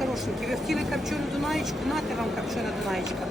хорошенькі, ви хотіли копчену дунаєчку, нате вам копчена дунаєчка.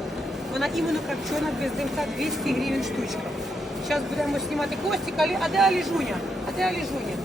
Вона іменно копчена без димка 200 гривень штучка. Зараз будемо знімати Костік, Алі- а де Аліжуня? А де Аліжуня?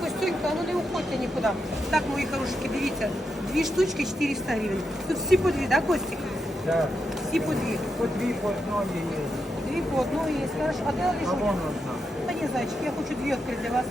Костюнька, ну не уходьте нікуди. Так, мої хорошенькі, дивіться, дві штучки 400 гривень. Тут всі по дві, да, Костік? Да, Всі по дві. по дві по одній є. Дві по одної є. Скажеш, а де А Аліжуня? вон одна. Та ні, зайчик, я хочу дві відкрити для вас.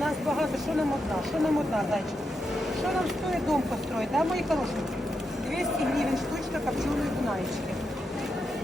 Нас багато, що нам одна? Що нам одна, зайчик? Що нам стоїть дом построїть, да, мої хорошенькі? 200 гривень штучка копченої дунаєчки.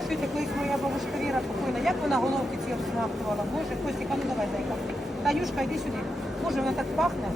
Чуєте, колись моя бабушка Віра покойна, як вона головки ці обсмактувала? Боже, Костік, а ну давай, зайка. Танюшка, йди сюди. Боже, вона так пахне.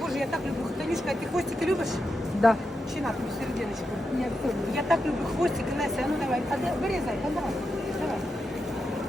Боже, я так люблю. Танюшка, ти хвостики любиш? Да. Чи на тобі серединочку? Я так люблю хвостики, Леся, а ну давай. А де, бери, зайка, давай. Давай.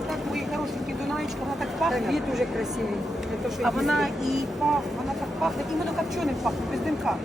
Так, мої хорошенькі дунаєчка, вона так пахне. Вид уже красивый. Не то, что А вона і пахне, вона так пахне, іменно копченим пахне, без димка.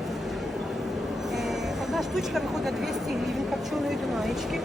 Е, одна штучка виходить 200 гривень копченої дунаєчки.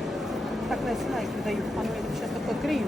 Так, Леся, на їх даю. А ну я зараз так відкрию.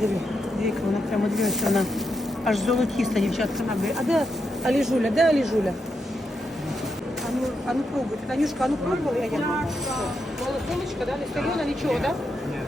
Диви, дивіться, вона прямо дивиться, вона аж золотіста, дівчатка, набере. А де Аліжуля, де Аліжуля? А ну, а ну пробуйте. Танюшка, а ну пробували я яблуко? Малосолочка, да? Не солена, нічого, да? Ні.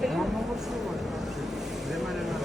Не? Де мене надо?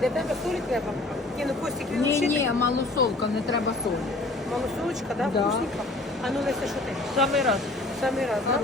Для тебе солі треба? Ні, ну Костик, він Ні, ні, малосолка, не треба солі. Малосолочка, да, Да. вкусненька? А ну Леся, що ти? Самий раз. Самий раз, да?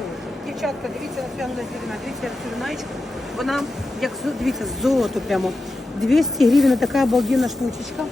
Дівчатка, дивіться на цю Ангеліна, дивіться на цю лунаєчку. Вона, як зо- дивіться, золото прямо. 200 гривень така обалденна штучечка.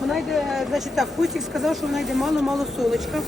Вона йде, значить так, Костік сказав, що вона йде мало-мало солочка.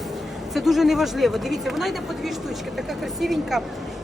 Це дуже неважливо. Дивіться, вона йде по дві штучки, така красивенька.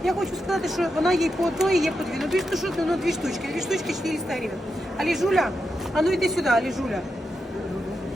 Я хочу сказати, що вона є по одної, є по дві. Ну дві штучки, ну дві штучки. Дві штучки 400 гривень. Алі Жуля, а ну йди сюди, Алі Жуля.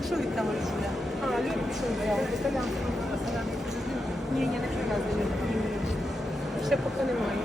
Що від там Алі Жуля? А, Люд пішов взяв. Ні, ні, не ні. Ще поки немає.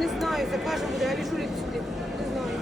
Не знаю, закажемо буде, але жулі сюди. Не знаю.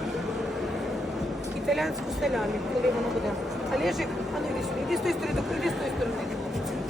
Італіанську салямі, коли воно буде. Олежик, а ну іди сюди, іди з тої сторони, іди з тої сторони.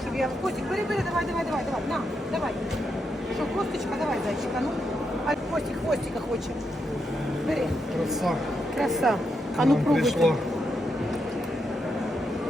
Щоб я... Костик, бери, бери, давай, давай, давай, давай. На, давай. Що, косточка, давай, зайчика, ну. А Костик хвостика хоче. Бери. Краса. Краса. А ну пробуйте. прийшла.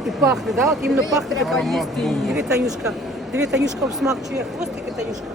І пахне, да? От іменно пахне. треба така- їсти. Диви, Танюшка, диви, Танюшка обсмакчує хвостики, Танюшка.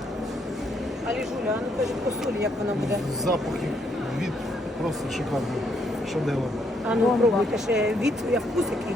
Але Жуля, а ну кажи по солі, як вона буде. Запахи. Від просто шикарний. Шедевр. А ну пробуйте ще від, я вкус який.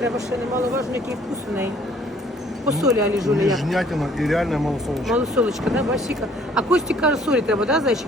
Треба ще немаловажно, який вкус у неї. По солі, Алі Жуля, як? Ніжнятина і реальна малосолочка. Малосолочка, да, бачика? А Костік каже, солі треба, да, зайчик?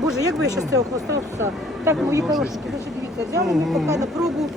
Боже, як би я зараз цього хвоста пса? Так, мої хороші, значить, дивіться, взяли ми поки на пробу.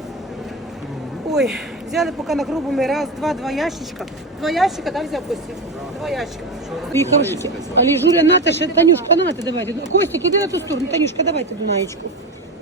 Ой, взяли поки на пробу ми раз, два, два ящичка. Два ящика, да, взяв Костік? Два ящика. Мої хороші. Алі Жуля, нате, ще, Танюшка, нате, давайте. Костік, іди на ту сторону. Танюшка, давайте Дунаєчку.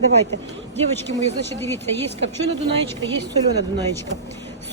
Давайте. Девочки мої, значить, дивіться, є копчена Дунаєчка, є солена Дунаєчка.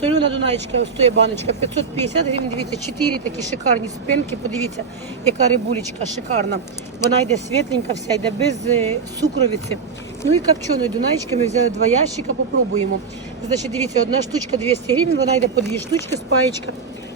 Солена Дунаєчка, ось стоїть баночка, 550 гривень, дивіться, 4 такі шикарні спинки, подивіться, яка рибулечка шикарна. Вона йде світленька вся, йде без е, сукровиці. Ну і копченої Дунаєчки ми взяли два ящика, попробуємо. Значить, дивіться, одна штучка 200 гривень, вона йде по дві штучки, спаєчка,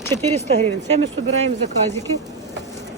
400 гривень. Це ми збираємо заказики.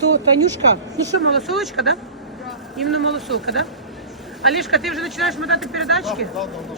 То Танюшка, ну що, малосолочка, да? Іменно малосолка, да? Олежка, ти вже починаєш мотати передачки?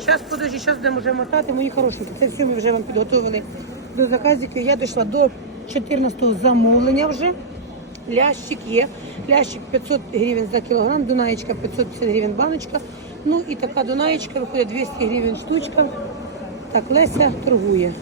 Зараз, подожди, зараз будемо вже мотати, мої хорошенькі. Це все ми вже вам підготовили до заказиків. Я дійшла до 14-го замовлення вже. Лящик є. Лящик 500 гривень за кілограм, дунаєчка 550 гривень баночка. Ну і така дунаєчка виходить 200 гривень штучка. Так, Леся торгує.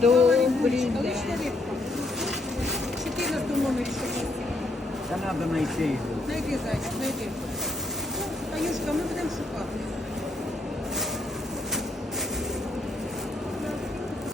Добрий день. 14 номері що є. Та треба знайти його. Найди, зайчик, найди. Танюшка, ми будемо шукати.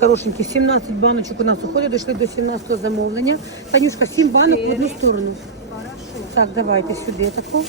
Хорошенькі, 17 баночок у нас уходить, дійшли до 17 замовлення. Танюшка, 7 банок в одну сторону. Так, давайте сюди таку.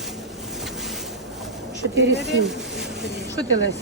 4, 7. Що ти, Леся?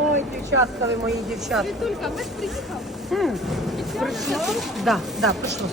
Ой, дівчатка ви мої дівчатка. Вітулька, ми ж приїхали. М, Прийшло? Да, да, прийшло.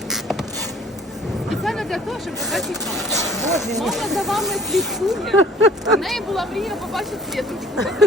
Спеціально для того, щоб побачити вас. Боже мій. Мама за вами слідкує. У неї була мрія побачити світочку.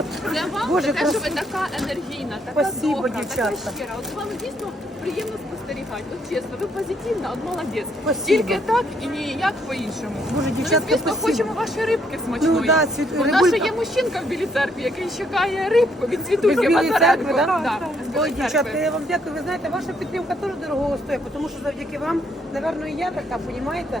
Для вас Боже, те, що ви така енергійна, така Спасибо, добра, дівчатка. така щира. От з вами дійсно приємно спостерігати. От чесно, ви позитивна, от молодець. Спасибо. Тільки так і ніяк по-іншому. Боже, Ну, звісно, спасибо. хочемо вашої рибки смачної. Ну, да, світ- У нас рибулька. ще є мужчинка в білій церкві, який чекає рибку від Ви з світульки Білої церкви, да? Да, з Ой, Білої дівчатка, церкви. я вам дякую. Ви знаєте, ваша підтримка теж дорогого стоїть, тому що завдяки вам, напевно, і я така, розумієте?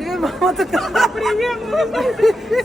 І мама така приємно.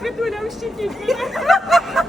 Світуля, ущипніть мене.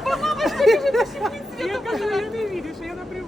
Бо мама ж каже, ущипніть світу. Я не вірю, що я на привозі.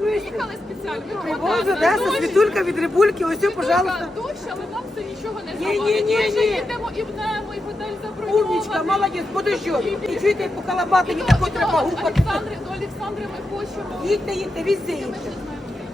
Приїхали спеціально. Ой, Боже, Деса, світулька від рибульки, ось, пожалуйста. Дощ, але нам це нічого не Ні, завадить. ні, ні, Ми вже ні. їдемо і в немо, і готель заброньований. Умнічка, молодець, подождет. І чуєте, по калабатині І такої треба до гукати. Олександри, до Олександри ми хочемо. Їдьте, їдьте, везде їдьте.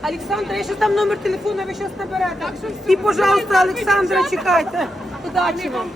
Олександра, я ще там номер телефону, ви зараз наберете. Що все, І, пожалуйста, Олександра, чекайте. Удачі вам.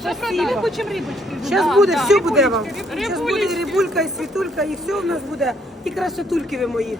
Спасибо. Ми хочемо рибочки. Зараз буде, все буде вам. Зараз буде і рибулька, і світулька, і все в нас буде. І красотульки ви мої.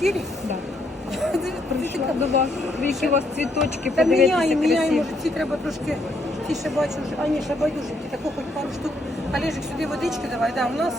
4? Да. Які у вас цвіточки, Міняємо, міняємо. Ці треба трошки, ті ще бачу, а ні, ще байдужики, тако хоч пару штук. Олежик, сюди водички давай, да, у нас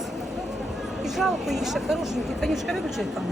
і жалко їх ще хорошенькі. Танюшка, виключай там.